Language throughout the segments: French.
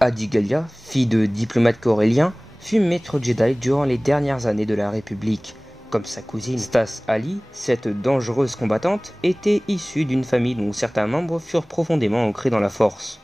Adi Gallia, fille de diplomate corélien, fut maître Jedi durant les dernières années de la République. Comme sa cousine Stas Ali, cette dangereuse combattante était issue d'une famille dont certains membres furent profondément ancrés dans la force.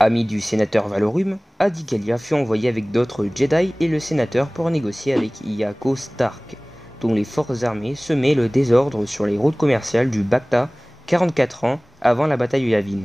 Ami du sénateur Valorum, Adi Gallia fut envoyé avec d'autres Jedi et le sénateur pour négocier avec Iako Stark, dont les forces armées semaient le désordre sur les routes commerciales du Bacta 44 ans avant la bataille de Yavin.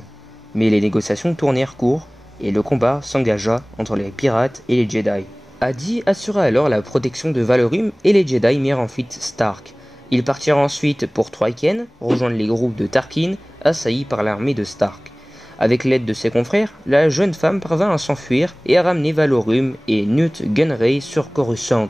Mais les négociations tournèrent court et le combat s'engagea entre les pirates et les Jedi. Adi assura alors la protection de Valorum et les Jedi mirent en fuite Stark. Ils partirent ensuite pour Troyken, rejoindre les groupes de Tarkin, assaillis par l'armée de Stark. Avec l'aide de ses confrères, la jeune femme parvint à s'enfuir et à ramener Valorum et Newt Gunray sur Coruscant.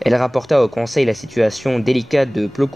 Elle rapporta au conseil la situation délicate de Plo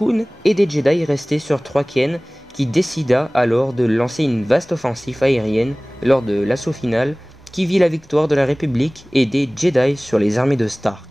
et des Jedi restés sur Troyken qui décida alors de lancer une vaste offensive aérienne lors de l'assaut final qui vit la victoire de la République et des Jedi sur les armées de Stark.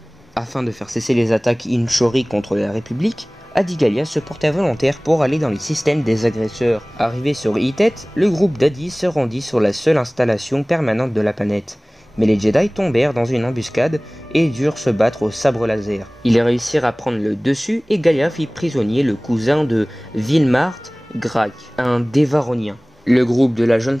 Afin de faire cesser les attaques Inchori contre la République, Adigalia se porta volontaire pour aller dans les systèmes des agresseurs. Arrivé sur Itet, le groupe d'Adi se rendit sur la seule installation permanente de la planète. Mais les Jedi tombèrent dans une embuscade et durent se battre au sabre laser. Ils réussirent à prendre le dessus et Galia fit prisonnier le cousin de Vilmart Grak, un Dévaronien. Le groupe de la jeune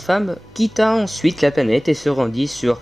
femme quitta ensuite la planète et se rendit sur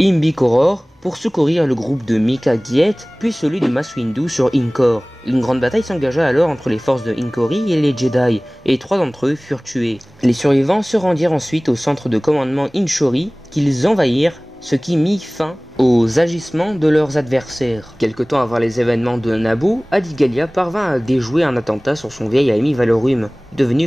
Imbikoror pour secourir le groupe de Mika Giet, puis celui de Maswindu sur Inkor. Une grande bataille s'engagea alors entre les forces de Inkori et les Jedi, et trois d'entre eux furent tués. Les survivants se rendirent ensuite au centre de commandement Inchori, qu'ils envahirent ce qui mit fin aux agissements de leurs adversaires. Quelque temps avant les événements de Naboo, Adigalia parvint à déjouer un attentat sur son vieil ami Valorum, devenu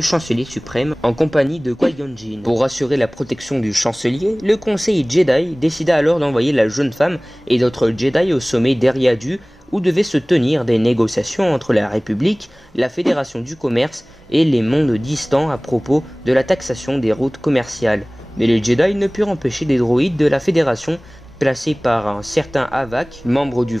chancelier suprême en compagnie de Qui-Gon. Pour assurer la protection du chancelier, le conseil Jedi décida alors d'envoyer la jeune femme et d'autres Jedi au sommet d'Eriadu où devaient se tenir des négociations entre la République, la Fédération du commerce et les mondes distants à propos de la taxation des routes commerciales mais les Jedi ne purent empêcher des droïdes de la Fédération placés par un certain Havak, membre du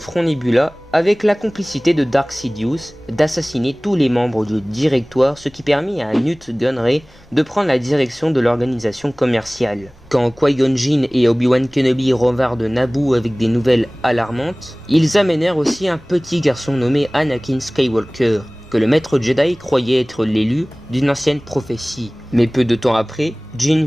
Front Nebula, avec la complicité de Dark Sidious, d'assassiner tous les membres du directoire, ce qui permit à Newt Gunray de prendre la direction de l'organisation commerciale. Quand Qui-Gon Jinn et Obi-Wan Kenobi revinrent de Naboo avec des nouvelles alarmantes, ils amènèrent aussi un petit garçon nommé Anakin Skywalker, le maître Jedi croyait être l'élu d'une ancienne prophétie. Mais peu de temps après, Jin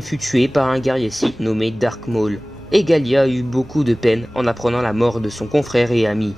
fut tué par un guerrier sith nommé Dark Maul, et Galia eut beaucoup de peine en apprenant la mort de son confrère et ami.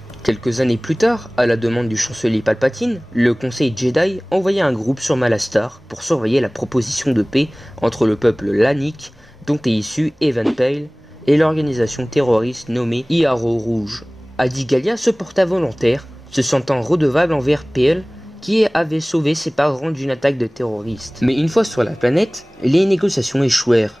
Quelques années plus tard, à la demande du chancelier Palpatine, le conseil Jedi envoya un groupe sur Malastar pour surveiller la proposition de paix entre le peuple Lanik, dont est issu Evan Pale, et l'organisation terroriste nommée Iaro Rouge. Adi Galia se porta volontaire se sentant redevable envers PL qui avait sauvé ses parents d'une attaque de terroristes. Mais une fois sur la planète, les négociations échouèrent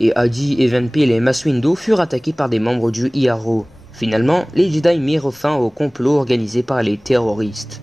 et Adi, Evan Peel et Mass furent attaqués par des membres du IRO. Finalement, les Jedi mirent fin au complot organisé par les terroristes.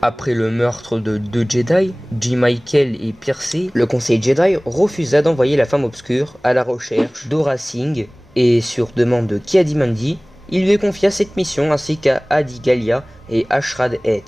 Après le meurtre de deux Jedi, J. Michael et Piercy, le conseil Jedi refusa d'envoyer la femme obscure à la recherche d'Ora Singh et sur demande de Kiadimandi, il lui confia cette mission ainsi qu'à Adi Galia et Ashrad Et.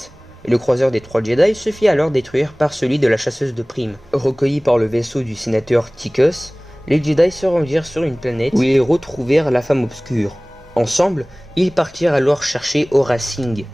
Le croiseur des trois Jedi se fit alors détruire par celui de la chasseuse de primes. Recueillis par le vaisseau du sénateur Tychus, les Jedi se rendirent sur une planète où ils retrouvèrent la femme obscure. Ensemble, ils partirent alors chercher Aura Singh.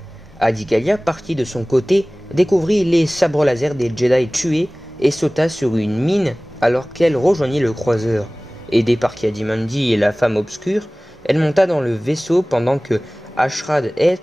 Adi Galia partit de son côté, découvrit les sabres laser des Jedi tués et sauta sur une mine alors qu'elle rejoignit le croiseur. Aidée par Kiadimandi et la femme obscure, elle monta dans le vaisseau pendant que Ashrad Et,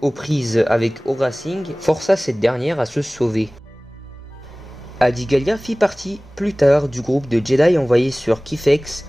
aux prises avec Aura força cette dernière à se sauver. Adigalia fit partie plus tard du groupe de Jedi envoyé sur Kifex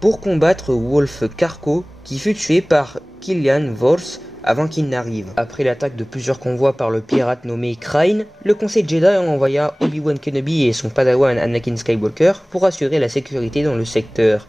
pour combattre Wolf Karko qui fut tué par Killian Vors avant qu'il n'arrive. Après l'attaque de plusieurs convois par le pirate nommé Crane, le conseil Jedi envoya Obi-Wan Kenobi et son padawan Anakin Skywalker pour assurer la sécurité dans le secteur.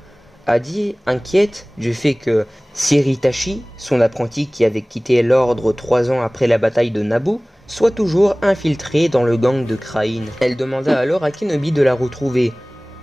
Adi inquiète du fait que Siritashi, son apprenti qui avait quitté l'ordre trois ans après la bataille de Naboo, soit toujours infiltré dans le gang de Krain. Elle demanda alors à Kenobi de la retrouver.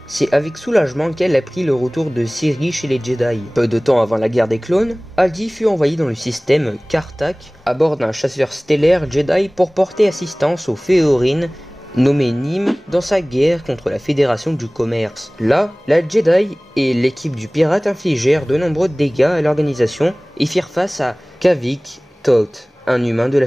C'est avec soulagement qu'elle apprit le retour de Siri chez les Jedi. Peu de temps avant la guerre des clones, Adi fut envoyé dans le système Kartak à bord d'un chasseur stellaire Jedi pour porter assistance aux Féorines nommé Nîmes dans sa guerre contre la Fédération du Commerce. Là, la Jedi et l'équipe du pirate infligèrent de nombreux dégâts à l'organisation et firent face à Kavik Thoth, un humain de la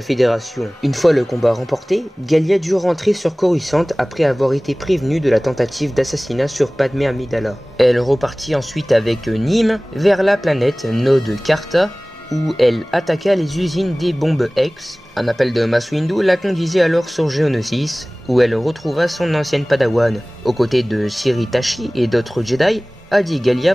Fédération. Une fois le combat remporté, Galia dut rentrer sur Coruscant après avoir été prévenue de la tentative d'assassinat sur Padmé Amidala. Elle repartit ensuite avec Nîmes vers la planète Node Karta où elle attaqua les usines des bombes X. Un appel de Mace Windu la conduisait alors sur Geonosis, où elle retrouva son ancienne padawan. Aux côtés de Siri Tashi et d'autres Jedi, Adi Galia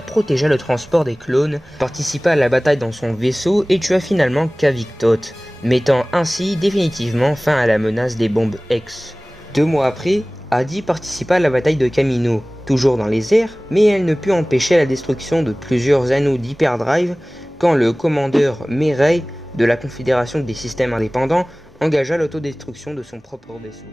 protégea le transport des clones, participa à la bataille dans son vaisseau et tua finalement Kavik Thoth, mettant ainsi définitivement fin à la menace des bombes X. Deux mois après, Adi participa à la bataille de Kamino, toujours dans les airs, mais elle ne put empêcher la destruction de plusieurs anneaux d'hyperdrive quand le commandeur Merey de la Confédération des systèmes indépendants engagea l'autodestruction de son propre vaisseau.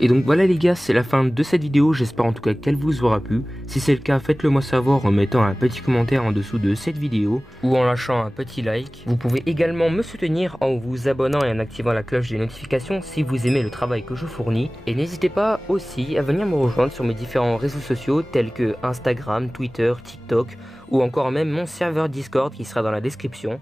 Et donc voilà les gars, c'est la fin de cette vidéo, j'espère en tout cas qu'elle vous aura plu. Si c'est le cas, faites-le moi savoir en mettant un petit commentaire en dessous de cette vidéo ou en lâchant un petit like. Vous pouvez également me soutenir en vous abonnant et en activant la cloche des notifications si vous aimez le travail que je fournis. Et n'hésitez pas aussi à venir me rejoindre sur mes différents réseaux sociaux tels que Instagram, Twitter, TikTok ou encore même mon serveur Discord qui sera dans la description.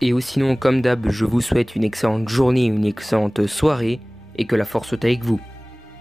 Et sinon, comme d'hab, je vous souhaite une excellente journée, une excellente soirée et que la force soit avec vous.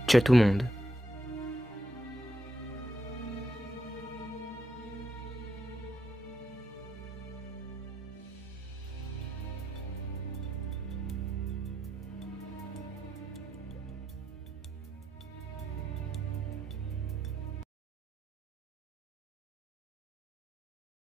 Ciao tout le monde.